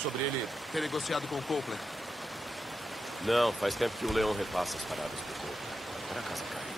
sobre ele ter negociado com o Copeland? Não, faz tempo que o Leão repassa as paradas pro Copeland. Para casa caiu.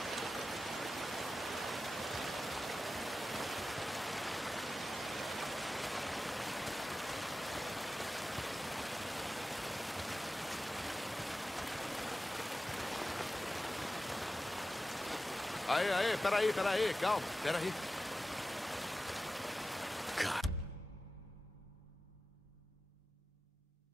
Aê, aê, peraí, peraí, calma, peraí.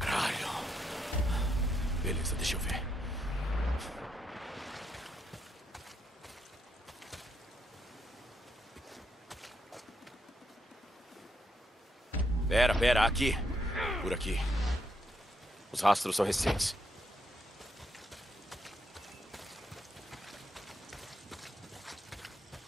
Caralho. Beleza, deixa eu ver. Pera, pera, aqui. Por aqui. Os rastros são recentes.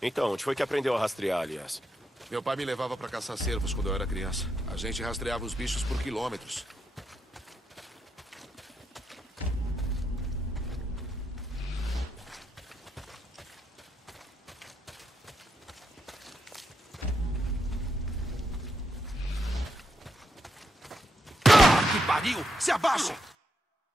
Então, onde foi que aprendeu a rastrear, aliás? Meu pai me levava pra caçar cervos quando eu era criança. A gente rastreava os bichos por quilômetros.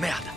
Merda.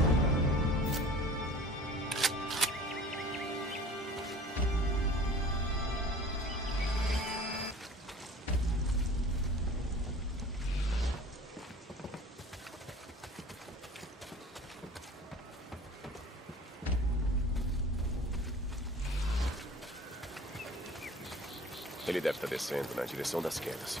Ele deve estar descendo na direção das quedas.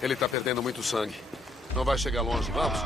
Ele tá perdendo muito sangue. Não vai chegar longe, vamos?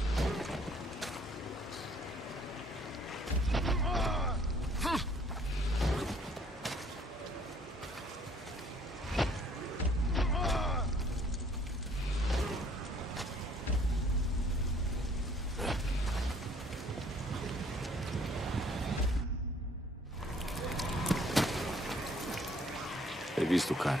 Ter visto o cara.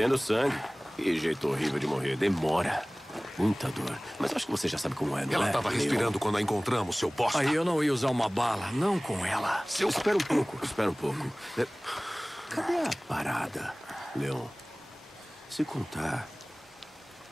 Perdendo sangue. Que jeito horrível de morrer. Demora. Muita dor. Mas acho que você já sabe como é, não Ela é? tava Leon? respirando quando a encontramos, seu bosta. Aí eu não ia usar uma bala, não com ela. Seu... Espera um pouco, espera um pouco. É, Cadê a parada, Leon? Se contar...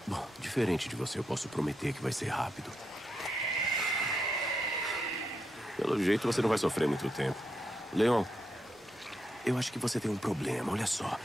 Bom, diferente de você, eu posso prometer que vai ser rápido. Pelo jeito, você não vai sofrer muito tempo. Leon, eu acho que você tem um problema, olha só.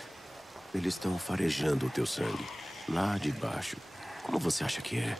Eles estão farejando o teu sangue. Lá de baixo. Como você acha que é?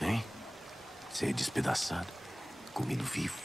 Hein? Ser despedaçado. Comido vivo.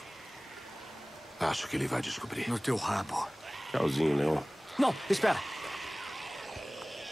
Acho que ele vai descobrir. No teu rabo. Tchauzinho, Leon. Não, espera.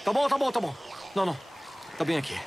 Tá bom, tá bom, tá bom. Não, não. Tá bem aqui.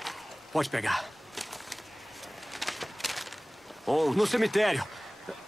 Pode pegar. Onde? No cemitério.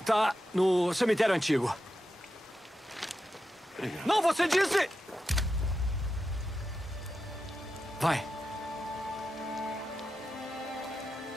Tá no cemitério antigo. Obrigado. Não, você disse! Vai.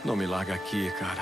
Não me larga aqui, cara.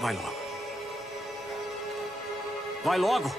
Vai logo. Vai logo!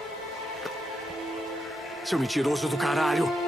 Seu mentiroso do caralho!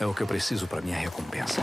É o que eu preciso para minha recompensa.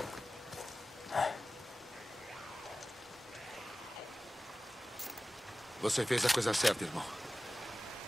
Você fez a coisa certa, irmão.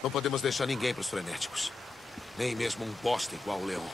Não podemos deixar ninguém pros frenéticos. Nem mesmo um bosta igual o Leon.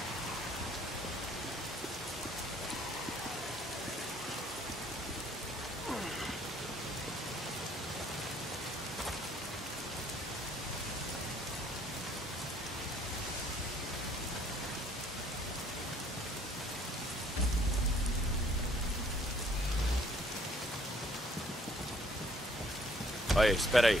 Espera aí.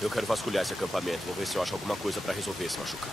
Eu quero vasculhar esse acampamento. Vou ver se eu acho alguma coisa para resolver esse machucado.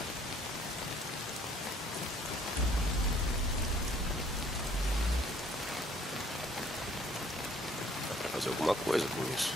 Dá pra fazer alguma coisa com isso.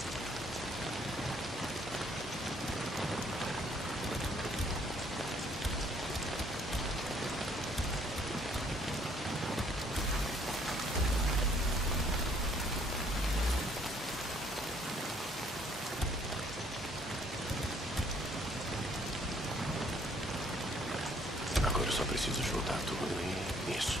Agora eu só preciso juntar tudo e isso.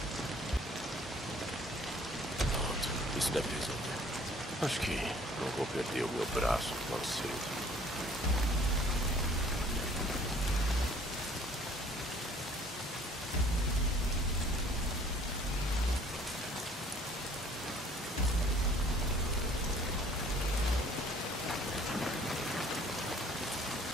Pronto, isso deve resolver. Acho que não vou perder o meu braço tão cedo.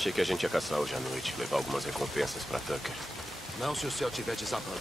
Achei que a gente ia caçar hoje à noite, levar algumas recompensas para Tucker. Não se o céu estiver desabando.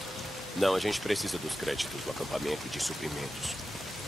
Não, a gente precisa dos créditos do acampamento e de suprimentos.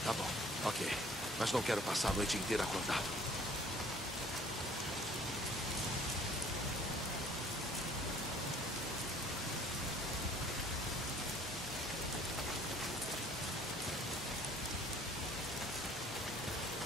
Tá bom, ok. Mas não quero passar a noite inteira acordado.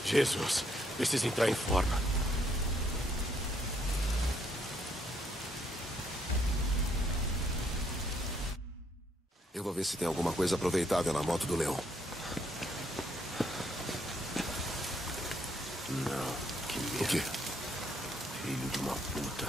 Jesus, preciso entrar em forma. Ver se tem alguma coisa aproveitável na moto do Leão. Não, que merda. O quê? Filho de uma puta.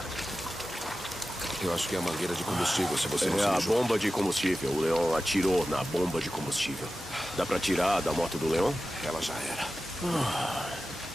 Eu acho que é a mangueira de combustível, se você não É a bomba de combustível. O Leão atirou na bomba de combustível. Dá pra tirar da moto do Leão? Ela já era.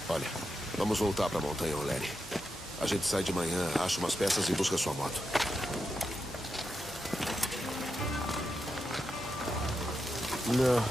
Olha, vamos voltar pra montanha, O'Leary. A gente sai de manhã, acha umas peças e busca sua moto. Não.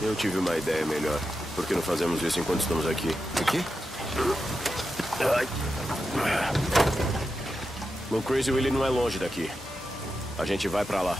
Eu tive uma ideia melhor. Por que não fazemos isso enquanto estamos aqui? Aqui? O Crazy Willie não é longe daqui. A gente vai pra lá.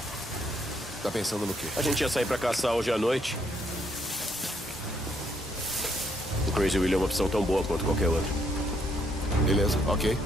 Tá pensando no quê? A gente ia sair pra caçar hoje à noite. O Crazy Willie é uma opção tão boa quanto qualquer outra. Beleza, ok.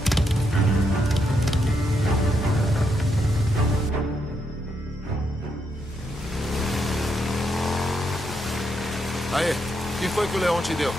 Aí, o que foi que o Leão te deu?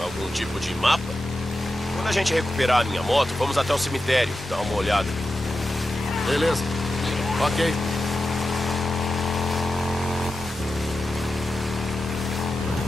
Algum tipo de mapa? Quando a gente recuperar a minha moto, vamos até o cemitério, dar uma olhada. Beleza. Ok.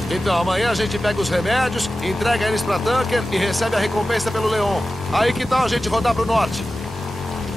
Então, amanhã a gente pega os remédios, entrega eles pra Tucker e recebe a recompensa pelo Leon. Aí que tal a gente rodar pro norte?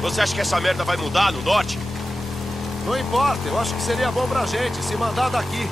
Você acha que essa merda vai mudar no norte? Não importa, eu acho que seria bom pra gente se mandar daqui.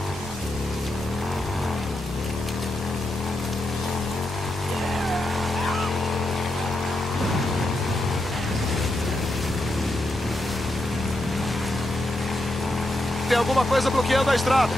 Tem alguma coisa bloqueando a estrada.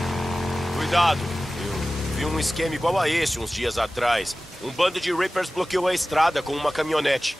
Cuidado! Eu vi um esquema igual a esse uns dias atrás. Um bando de Rippers bloqueou a estrada com uma caminhonete.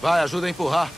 Vai, ajuda a empurrar.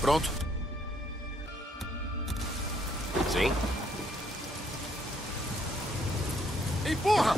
Pronto. Sim? Empurra!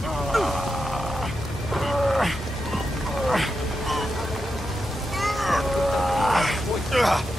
Tira eles daí.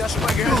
Você acha que vai ganhar?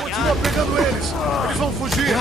Continua pegando eles! Eles vão fugir!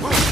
Vamos.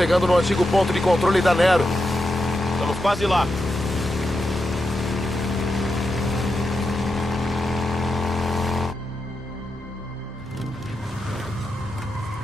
Chegando no antigo ponto de controle da Nero. Estamos quase lá.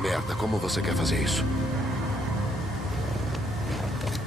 Merda, como você quer fazer isso?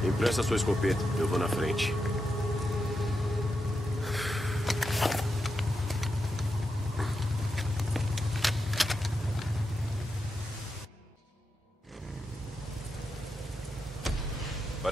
Empresta sua escopeta. Eu vou na frente.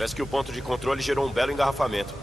Parece que o ponto de controle gerou um belo engarrafamento.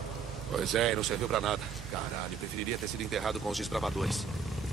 Pois é, e não serviu pra nada. Caralho, preferiria ter sido enterrado com os desbravadores.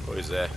Pois é.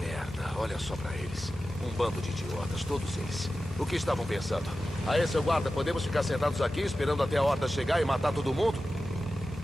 Merda, olha só pra eles. Um bando de idiotas, todos eles. O que estavam pensando? Aí, seu guarda, podemos ficar sentados aqui esperando até a horda chegar e matar todo mundo?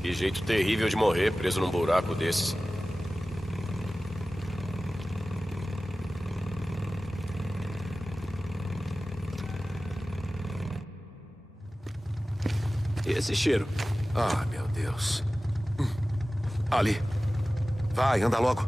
Que jeito terrível de morrer preso num buraco desses. Esse cheiro? Ah, meu Deus. Hum. Ali. Vai, anda logo.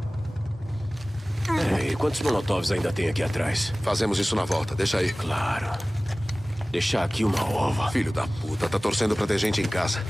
É, e quantos molotovs ainda tem aqui atrás? Fazemos isso na volta, deixa aí. Claro. Deixar aqui uma ova. Filho da puta, tá torcendo pra ter gente em casa.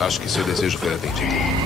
Acho que seu desejo foi atendido.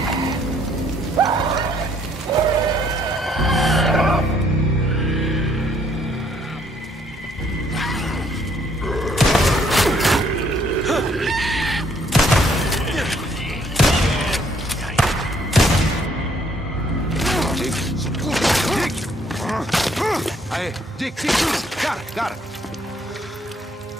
Cara, cara.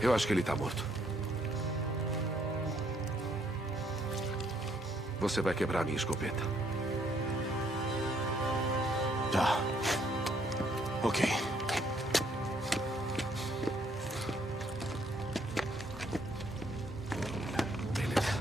Eu acho que ele tá morto. Você vai quebrar a minha escopeta. Tá. Ok. Beleza.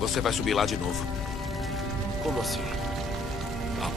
Você vai subir lá de novo. Como assim?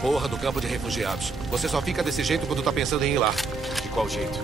Porra do campo de refugiados. Você só fica desse jeito quando tá pensando em ir lá. De qual jeito?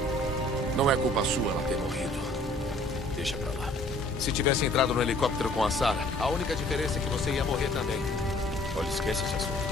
Não é culpa sua ela ter morrido. Deixa pra lá. Se tivesse entrado no helicóptero com a Sarah, a única diferença é que você ia morrer também. Olha, esquece esse assunto.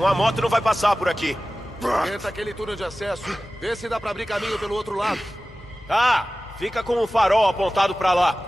Uma moto não vai passar por aqui. Entra aquele túnel de acesso. Vê se dá pra abrir caminho pelo outro lado. Tá, fica com o farol apontado pra lá.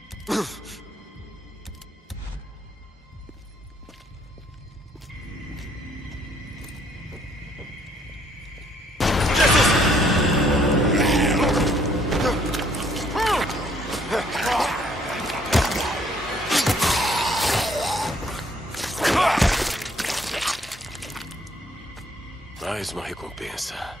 Beleza.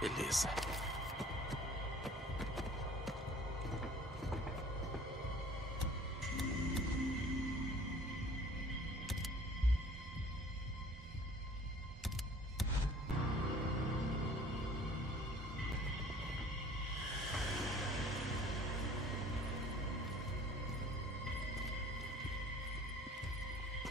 Beleza.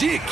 Dick!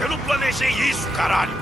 Eu não planejei isso, caralho!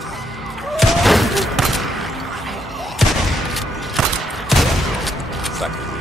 Saca.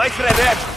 Mais frenéticos!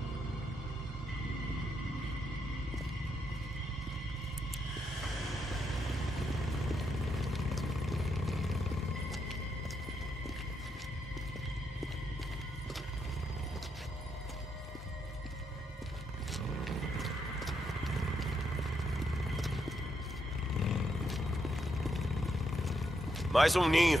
Mais um ninho.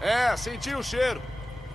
É, senti o cheiro.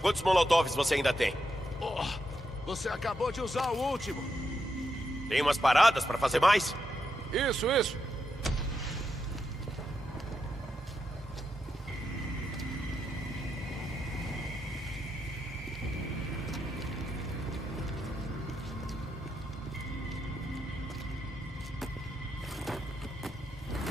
Quantos molotovs você ainda tem? Oh, você acabou de usar o último. Tem umas paradas pra fazer mais? Isso, isso.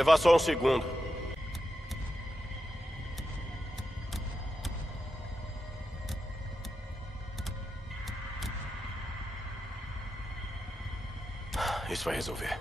Levar só um segundo. Isso vai resolver.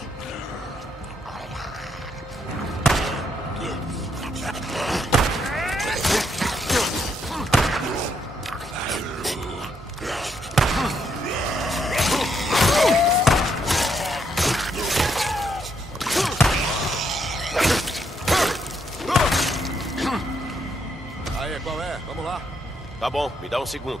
Tá bom, me dá um segundo.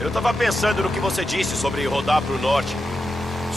Eu tava pensando no que você disse sobre rodar pro norte.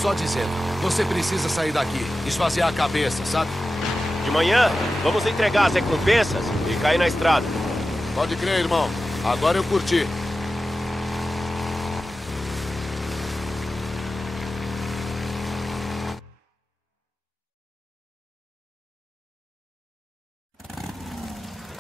Só dizendo, você precisa sair daqui, esvaziar a cabeça, sabe? De manhã, vamos entregar as recompensas e cair na estrada. Pode crer, irmão. Agora eu curti.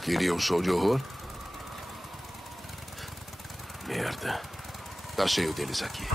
Queria um show de horror? Merda. Tá cheio deles aqui.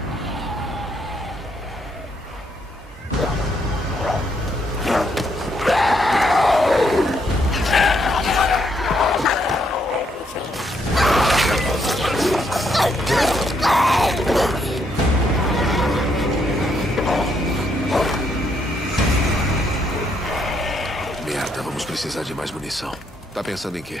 Precisar de mais munição. Tá pensando em quê?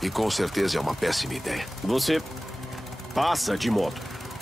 E com certeza é uma péssima ideia. Você passa de moto.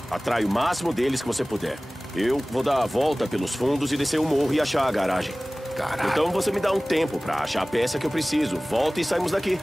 Atrai o máximo deles que você puder. Eu vou dar a volta pelos fundos e descer o morro e achar a garagem. Caralho. Então você me dá um tempo pra achar a peça que eu preciso. Volta e saímos daqui.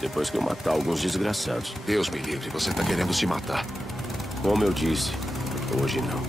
Depois que eu matar alguns desgraçados. Deus me livre, você tá querendo se matar. Como eu disse, hoje não.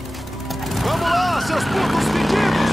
Vamos lá, seus putos pedidos!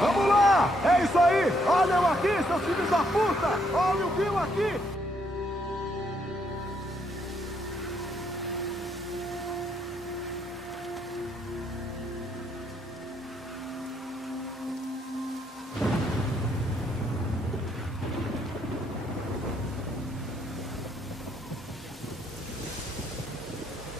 Vamos lá! É isso aí! Olha eu aqui, seus filhos da puta! Olha o Bill aqui!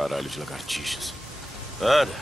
Caralho de lagartixas. Anda,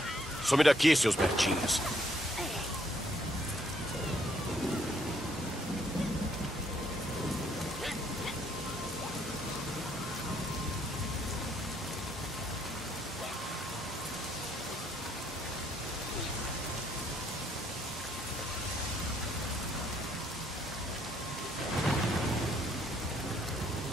some daqui, seus bertinhos.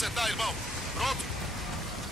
Você tá, irmão? Pronto?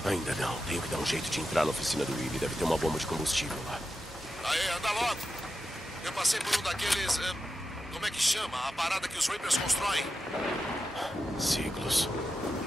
Ainda não. Tenho que dar um jeito de entrar na oficina do Willy. Deve ter uma bomba de combustível lá. Aí, anda logo. Eu passei por um daqueles... eh, como é que chama? A parada que os Reapers constroem. Ciclos.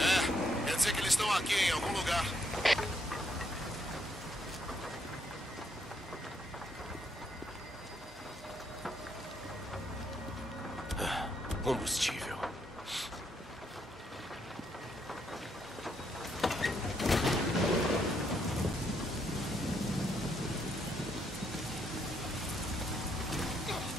É, quer dizer que eles estão aqui em algum lugar.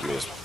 É,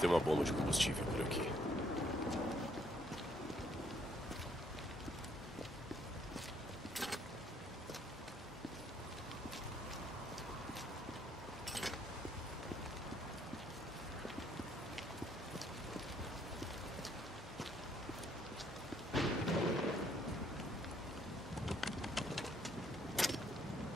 ter uma bomba de combustível por aqui.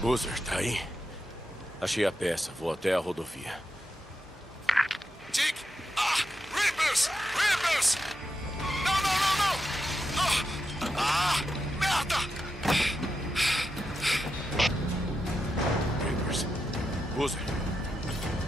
Boozer, tá aí? Achei a peça. Vou até a rodovia.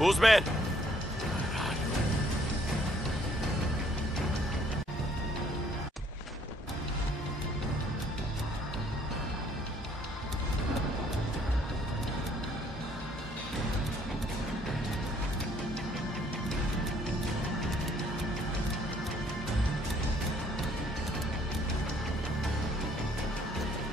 Uzman!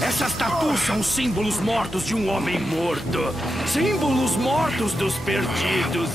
Essas tatus são símbolos mortos de um homem morto. Símbolos mortos dos perdidos.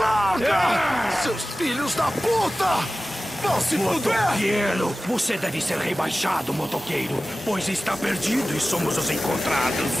Larga! Seus filhos da puta! Vão se! Motoqueiro, você deve ser rebaixado, motoqueiro, pois está perdido e somos os encontrados.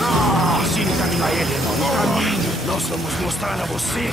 Ah, se encamina ele, irmão, no caminho. Nós vamos mostrar a você.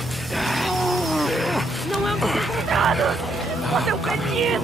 Não é um dos encontrados! É um caminho!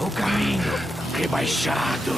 O caminho. Rebaixado.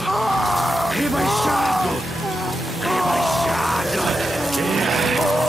Rebaixado. Rebaixado.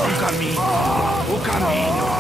O caminho. O caminho.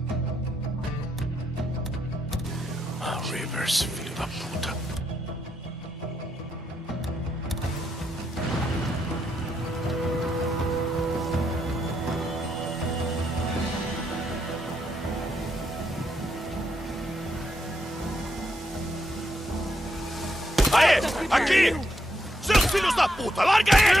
Puta, larga ele!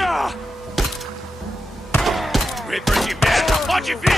Reaper de merda, pode vir!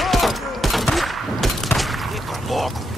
Entra logo!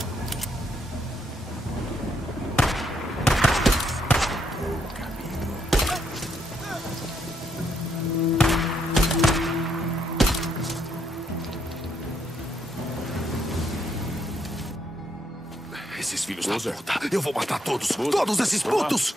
Esses filhos da puta! Eu vou matar todos! Todos esses putos!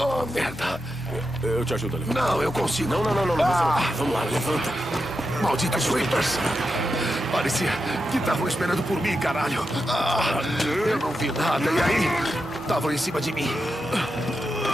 Oh, merda! Eu te ajudo a levantar. Não, eu consigo. Não, não, não, não. não. Vamos lá, levanta. Malditos Reapers! Parecia que estavam esperando por mim, caralho. Ah, eu não vi nada. E aí? Estavam em cima de mim.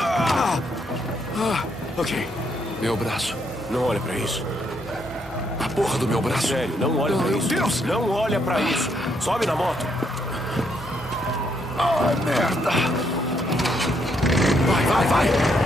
Ah, ah, ok. Meu braço. Não olha pra isso. A porra do meu braço. Sério, não olha pra Meu isso. Deus! Não olha pra isso. Sobe na moto. Ah, merda! Vai, vai, vai!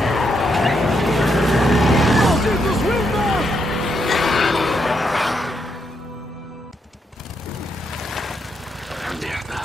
Merda.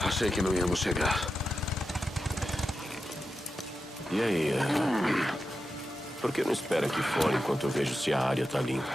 Achei que não íamos chegar. E aí? Por que não espera aqui fora enquanto eu vejo se a área tá limpa?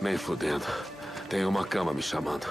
Nem fudendo. Tem uma cama me chamando.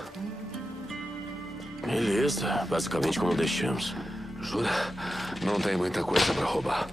Beleza, basicamente como deixamos. Jura? Não tem muita coisa pra roubar.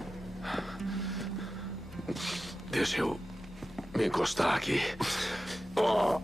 Deixa eu me encostar aqui. Oh.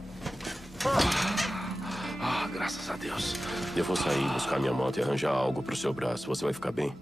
Ah, graças a Deus. Eu vou sair, buscar minha moto e arranjar algo pro seu braço. Você vai ficar bem?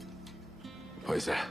Pois é.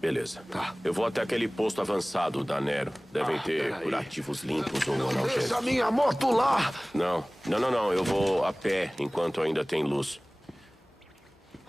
Beleza. Tá. Eu vou até aquele posto avançado da Nero. Devem ter peraí. curativos limpos ou Deixa a analgésicos. minha moto lá! Não, não, não, não. Eu vou a pé enquanto ainda tem luz.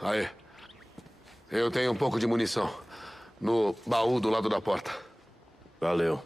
Aí. Eu tenho um pouco de munição. No baú do lado da porta. Valeu.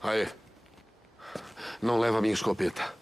Aí. Não leva minha escopeta.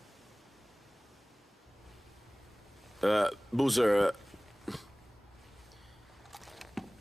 Uh, Boozer. Uh...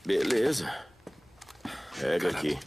Beleza. Pega Caramba. aqui.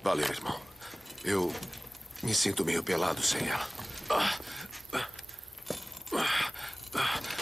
Valeu, irmão. Eu me sinto meio pelado sem ela. Ah. Ah. Ah. ah.